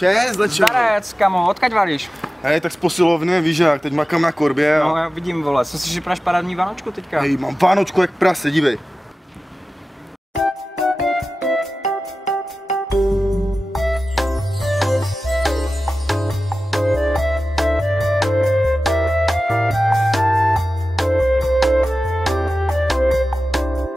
Čes, lečo. Starec, kamo, odkaď varíš? Hej, tak z posilovny, víš jak, teď makám na korbě No já vidím, vole, co si připraš parádní Vánočku teďka? Hej, mám Vánočku jak prase, dívej.